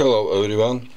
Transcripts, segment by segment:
Hello everyone.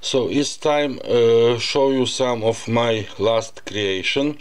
So it's time uh, show you some of my last creation.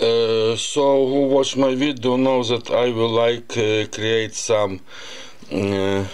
Uh, so who watch my video knows that I will like uh, create some uh,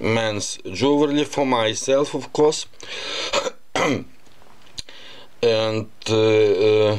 men's jewelry for myself of course and uh, uh,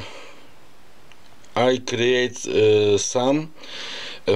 I create uh, some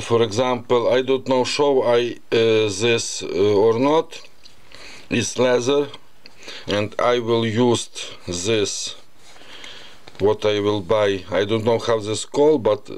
for example I don't know show I uh, this uh, or not. It's leather and I will use this. What I will buy I don't know how this call but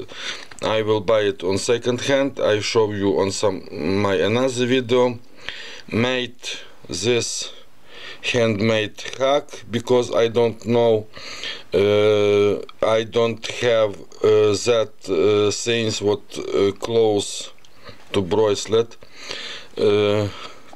I will buy it on second hand. I show you on some my another video. Made this handmade hack because I don't know uh, I don't have uh, that uh, things what uh, close to bracelet uh,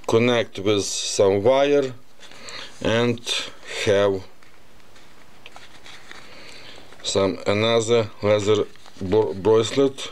connect with some wire and have some another leather bracelet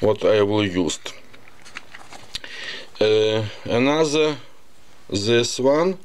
what I will use. Uh, another this one.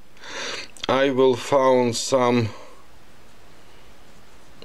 I will found some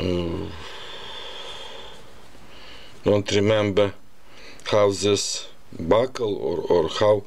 uh, don't remember how this buckle or, or how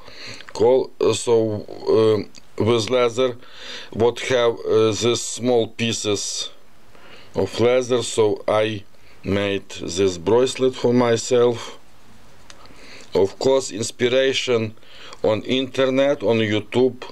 call uh, so uh, with leather what have uh, these small pieces of leather. So I made this bracelet for myself. Of course inspiration on internet on youtube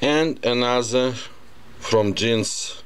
and another from jeans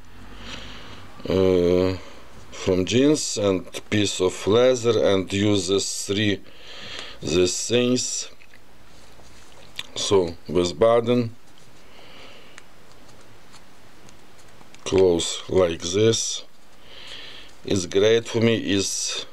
uh, from jeans and piece of leather and uses three these things. So with button close like this. Is great for me is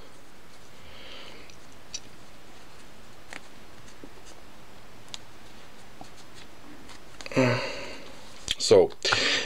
so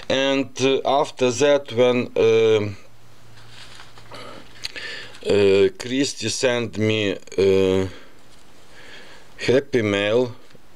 and uh, after that when uh, uh, Christy sent me uh, happy mail.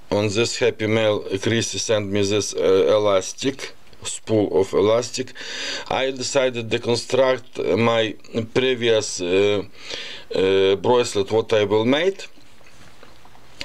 On this happy mail Christy sent me this uh, elastic spool of elastic. I decided to construct my previous uh, uh, bracelet what I will make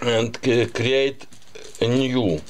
and create a new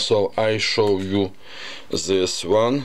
so I show you this one.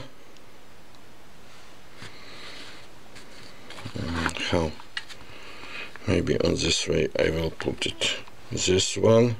How? Maybe on this way I will put it. This one.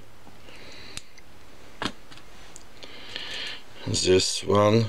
This one.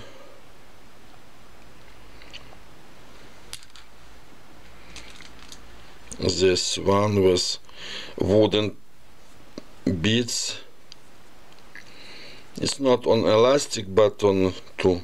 This one was wooden beads it's not on elastic but on two.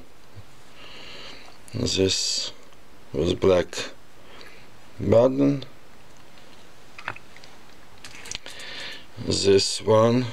This was black button. This one.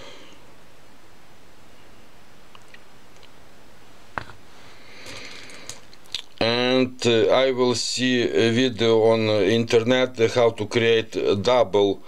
And uh, I will see a video on uh, internet how to create a double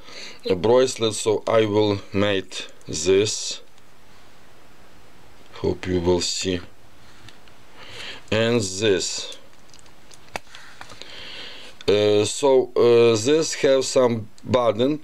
bracelet. So I will make this hope you will see. And this. Uh, so uh, this have some button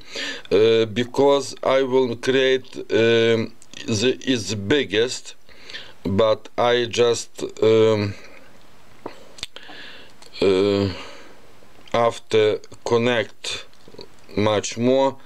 uh, because I will create um, the its biggest but I just um, uh, after connect much more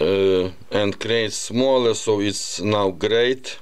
uh, and create smaller so it's now great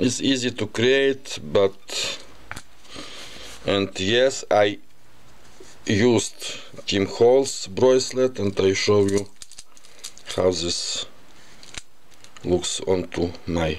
it's easy to create but and yes I used Tim Holtz bracelet and I show you how this looks onto my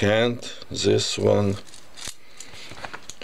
hand this one.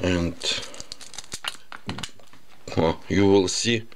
And oh, you will see.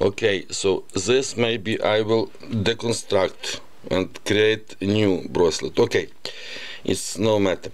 Okay so this maybe I will deconstruct and create new bracelet. Okay it's no matter.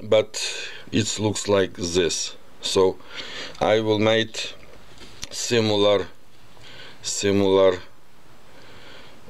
But it looks like this. So I will make similar similar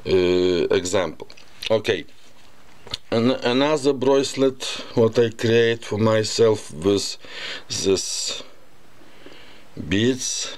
uh, example. Okay. An another bracelet what I create for myself with this beads.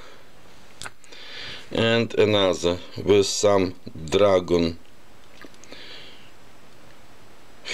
And another with some dragon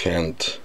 hand.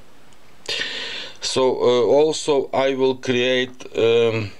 So uh, also I will create um,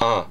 ah,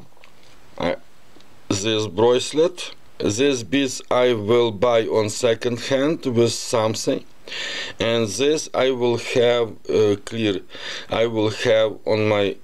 this bracelet. This piece I will buy on second hand with something. And this I will have uh, clear. I will have on my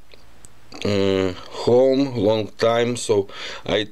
uh, home long time. So I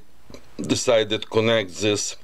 decided connect this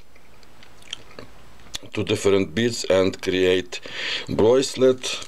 to different beads and create bracelet.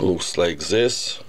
Looks like this.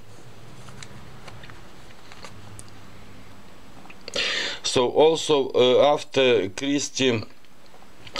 So also uh, after Christy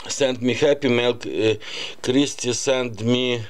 sent me happy mail uh, Christy sent me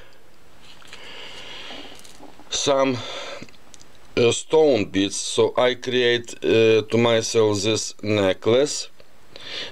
some uh, stone beads so I create uh, to myself this necklace.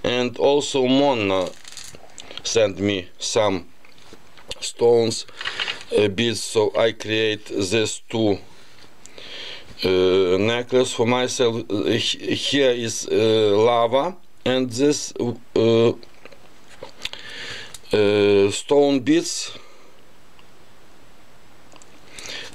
And also Mona sent me some stones uh, beads so I create this two uh, necklace for myself. Here is uh, lava and this uh, stone beads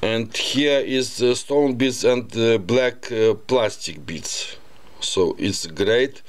and here is the stone beads and the black uh, plastic beads so it's great.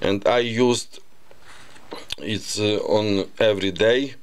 And I used it uh, on every day.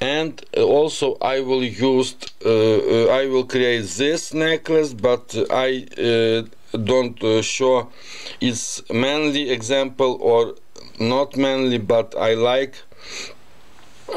And also I will use uh, uh, I will create this necklace but I don't show its manly example or not manly but I like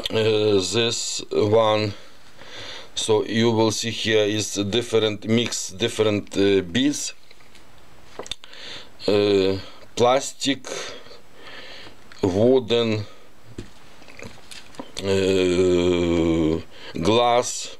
this one so you will see here is different mix different uh, beads. Plastic wooden uh, glass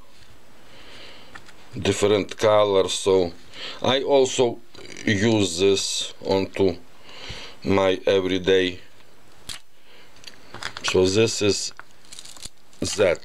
different colors so I also use this onto my everyday. So this is that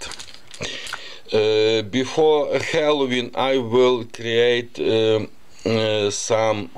uh, before Halloween I will create uh, uh some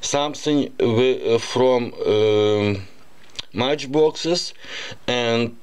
something from matchboxes and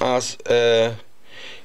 as a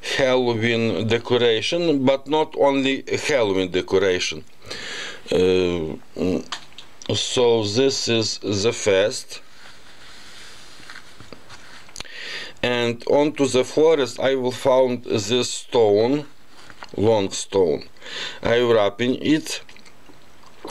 Halloween decoration, but not only Halloween decoration. So this is the first. And onto the forest I will found this stone, long stone. I wrapping it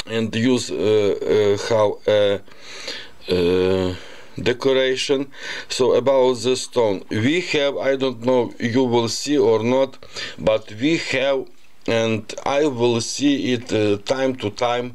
and use uh, uh, how uh, decoration so about the stone we have i don't know you will see or not but we have and i will see it uh, time to time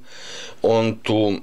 onto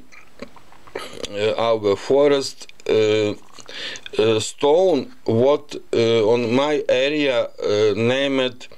uh, our forest uh, stone what on my area named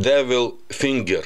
devil finger.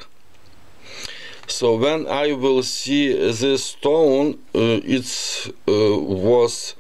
So when I will see this stone uh, it uh, was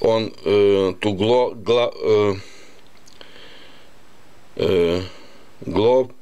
on uh, to glo glo globe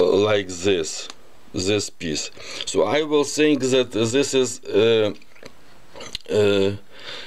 like this this piece. So I will think that this is uh, uh,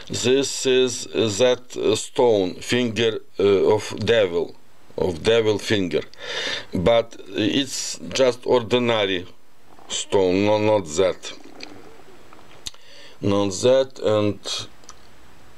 this is that stone finger uh, of devil of devil finger. But it's just ordinary stone no not that. Not that and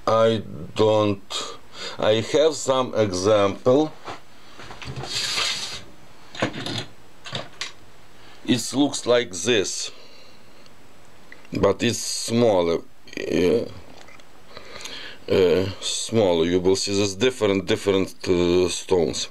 I don't I have some example. It looks like this but it's smaller. Uh, smaller you will see there's different different uh, stones.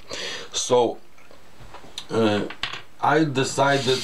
So uh, I decided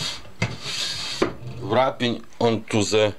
wrapping onto the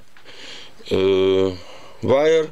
uh, wire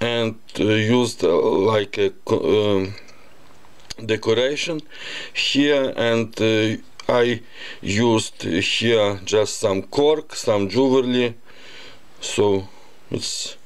and used like a um, decoration here and uh, I used here just some cork, some jewelry. So it's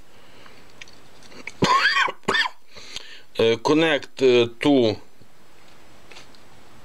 uh, connect uh, two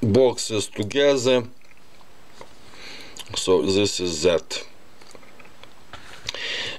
boxes together. So this is that.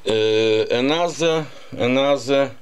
Uh, another another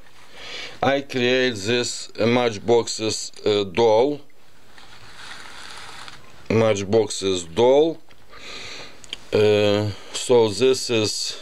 I create this matchboxes doll. Matchboxes doll. So this is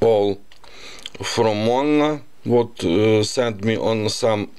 all from Mona what uh, sent me on some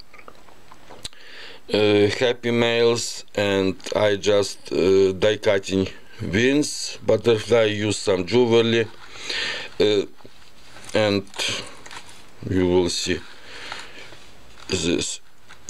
uh, happy mails and I just die cutting wings butterfly use some jewelry and you will see this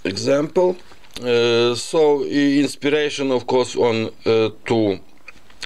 example. Uh, so inspiration of course on uh, to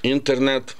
internet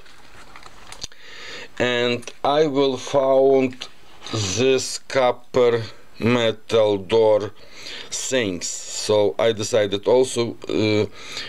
and I will found this copper metal door things so I decided also uh,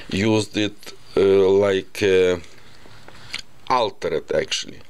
used it uh, like uh, altered actually.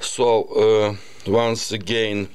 So uh, once again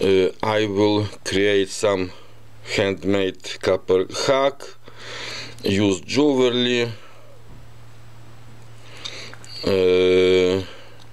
uh, I will create some handmade copper hack use jewelry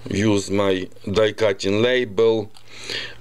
use my die cutting label.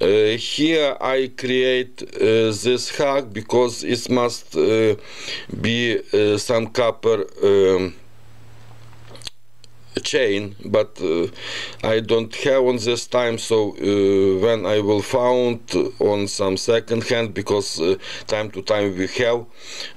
Uh, here I create uh, this hack because it must uh, be uh, some copper um, chain but uh, I don't have on this time so uh, when I will found on some second hand because uh, time to time we have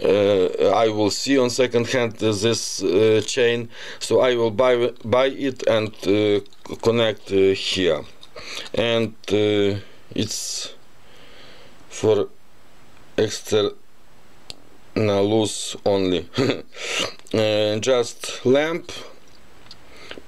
uh, I will see on second hand this uh, chain so I will buy buy it and uh, connect here. And it's for extra loose only. Just lamp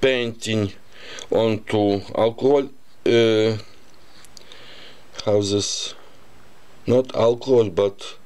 painting onto alcohol uh, houses. Not alcohol but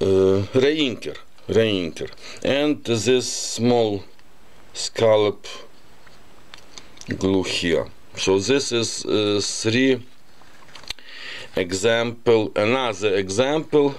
uh, reinker reinker. And this small scallop glue here so this is uh, three example another example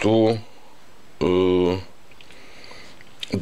to uh,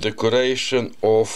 decoration of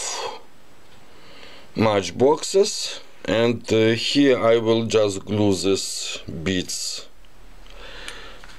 matchboxes and uh, here I will just glue this beads.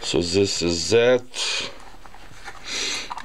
So this is that.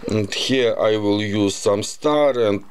And here I will use some star and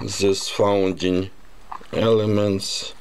this founding elements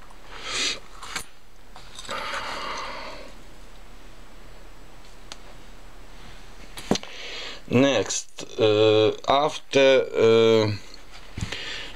next uh, after uh,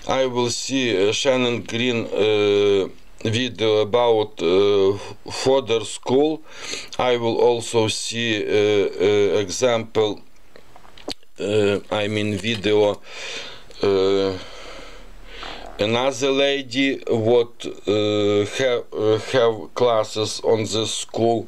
I will see Shannon Green uh, video about uh, school. I will also see uh, example uh, I mean video another lady what have have classes on this school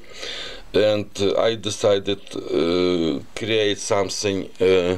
and uh, I decided uh, create something uh,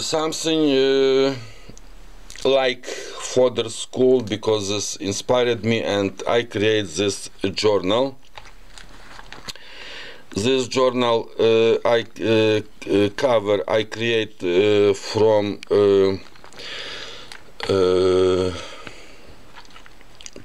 something like fodder school because this inspired me and I create this journal. This journal uh, I uh, cover I create uh, from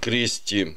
Christie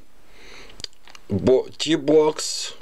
T-box.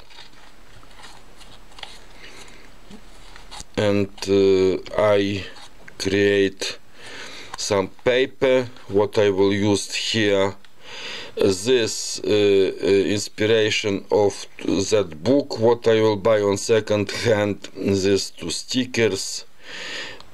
And uh, I create some paper. What I will use here this uh, uh, inspiration of that book. What I will buy on second hand these two stickers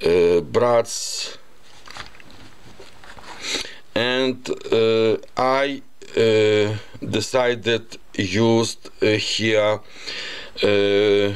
uh, brats. And uh, I uh, decided used uh, here uh,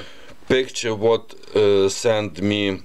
picture what sent me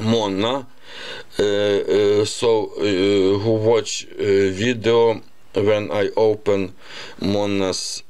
Mona. uh, so who watch video when I open Mona's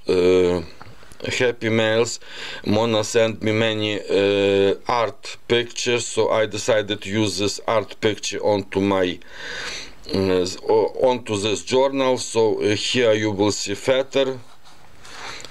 happy mails mona sent me many uh, art pictures so i decided to use this art picture onto my uh, onto this journal. So uh, here you will see fetter.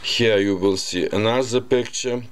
Here you will see another picture.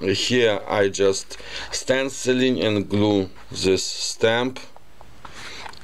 Here I just stenciling and glue this stamp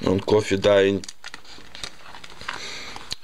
on coffee dyeing.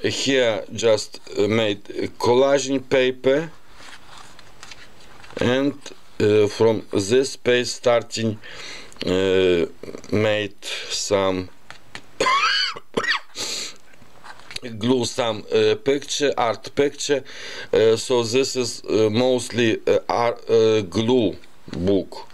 Here just made collaging paper. And uh, from this page starting uh, made some glue some picture art picture so this is mostly art, glue book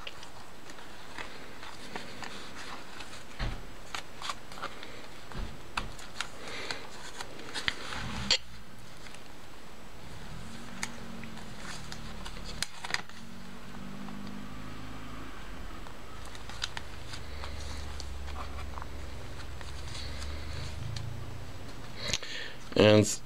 and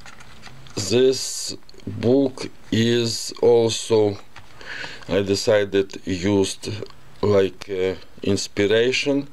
this book is also I decided used like uh, inspiration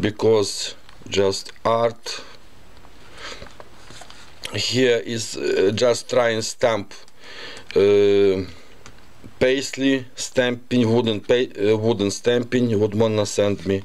because just art here is uh, just try and stamp uh, paisley stamping wooden uh, wooden stamping what Mona sent me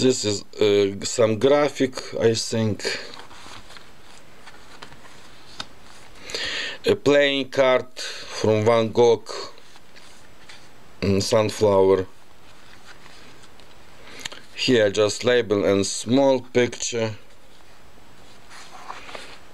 this is uh, some graphic I think. A playing card from Van Gogh sunflower. Here just label and small picture.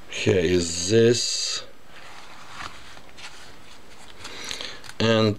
Here is this. And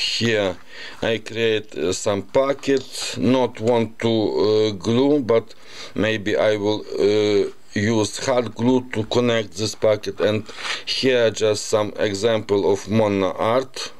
here. I create uh, some pocket not want to uh, glue but maybe I will uh, use hot glue to connect this pocket and here just some example of Mona art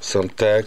some tag.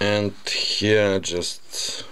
And here just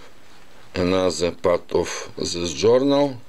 another part of this journal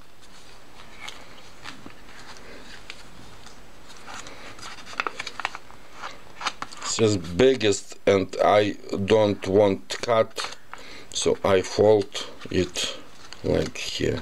is biggest and I don't want cut so I fold it like here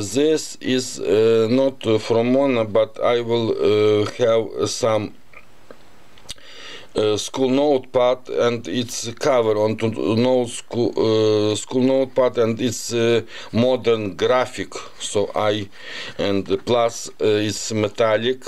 this is uh, not from Mona but I will uh, have some uh, school notepad and it's cover on no school uh, school notepad and it's uh, modern graphic. So I and plus it's metallic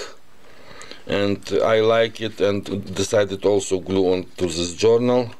and I like it and decided also glue onto this journal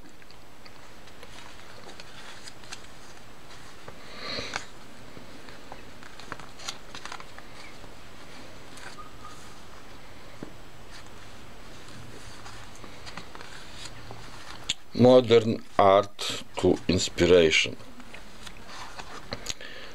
modern art to inspiration.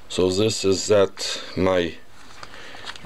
So this is that my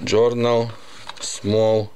journal small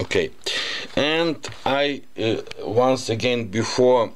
okay. And I uh, once again before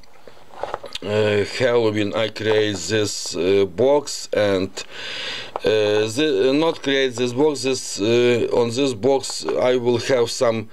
uh, Halloween I create this uh, box and uh, the, uh, not create this box this uh, on this box I will have some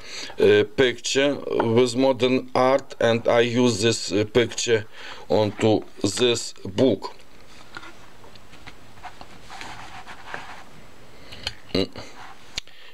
picture with modern art and I use this picture onto this book.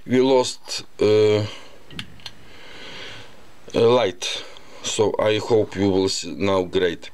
We lost light. So I hope you will see now great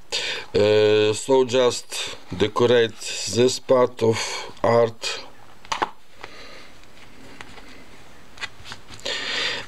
uh, so just decorate this part of art.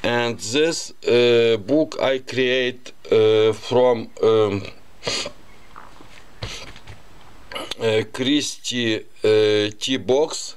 And this uh, book I create uh, from um, uh, Christie uh, T box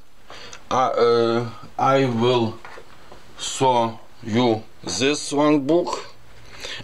I, I will show you this one book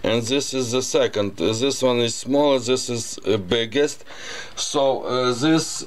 and this is the second. This one is smaller this is biggest. So this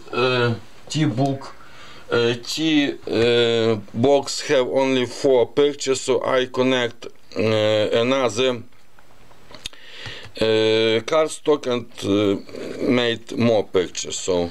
T book uh, T uh, box have only four pictures so I connect uh, another uh, cardstock and uh, made more pictures so.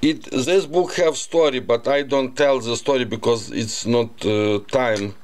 It this book have story but I don't tell the story because it's not uh, time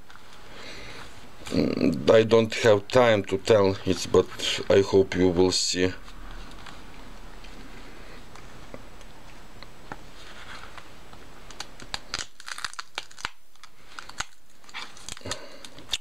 Mm, I don't have time to tell it but I hope you will see.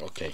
Okay,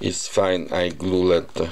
it's fine. I glue letter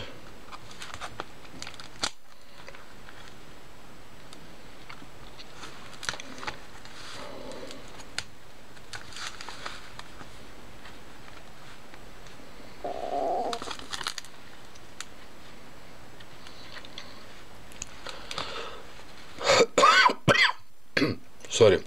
sorry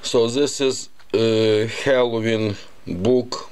so this is uh, Halloween book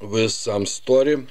with some story.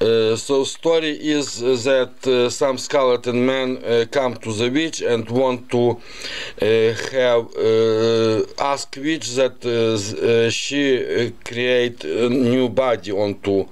Uh, so story is that uh, some skeleton men uh, come to the witch and want to uh, have uh, ask witch that uh, she create a new body onto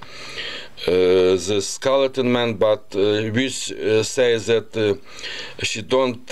the skeleton man but witch says that she don't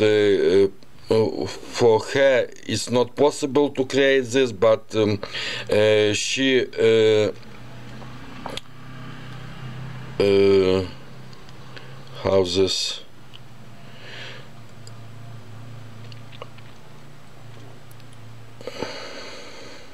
for her it's not possible to create this but um, she uh, this?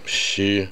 She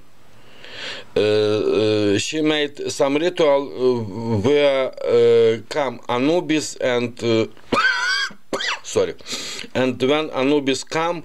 she made some ritual uh, where come Anubis and sorry and when Anubis come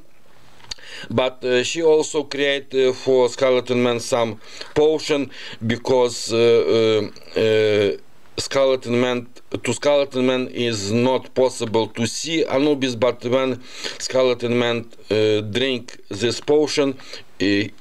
but uh, she also create uh, for skeleton man some potion because uh, uh, uh skeleton man to skeleton man is not possible to see. Anubis but when skeleton man uh, drink this potion. It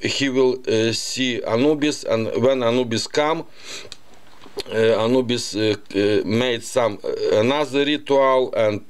he will see Anubis and when Anubis come uh, Anubis uh, uh, made some another ritual and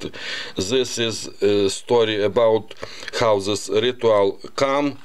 this is a story about how this ritual come.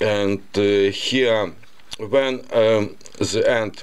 And here when um, the end.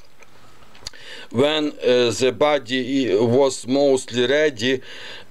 When uh, the body was mostly ready uh,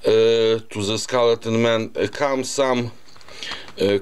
to the skeleton man uh, come some uh,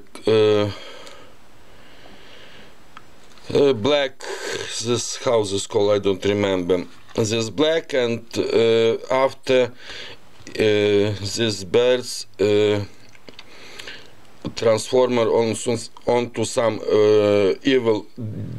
black this house is called I don't remember. This black and uh, after uh, this birds uh, transformer on onto some uh, evil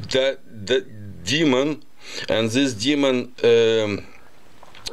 de de demon and this demon um,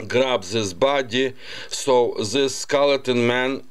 grabs his body. So this skeleton man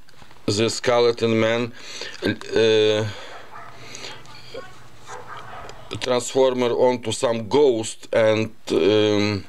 this skeleton man uh, transformer onto some ghost and um,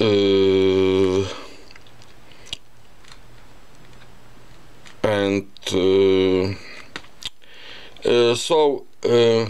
uh, and uh, uh, so uh,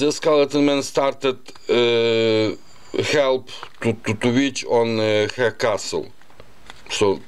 the skeleton man started help to, to, to witch on her castle so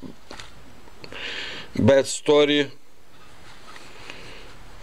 bad story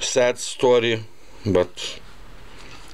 sad story, but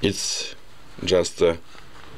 it's just a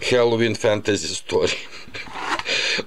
Halloween fantasy story.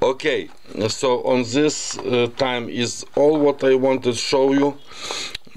okay, so on this uh, time is all what I wanted to show you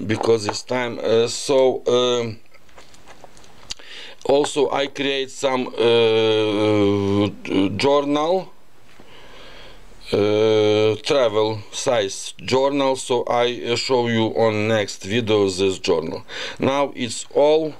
because it's time. Uh, so um, also I create some uh, journal uh, travel size journal so I show you on next video this journal. Now it's all.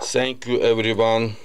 Thank you everyone.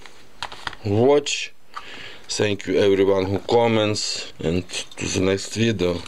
Watch thank you everyone who comments and to the next video.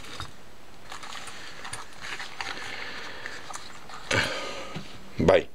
Bye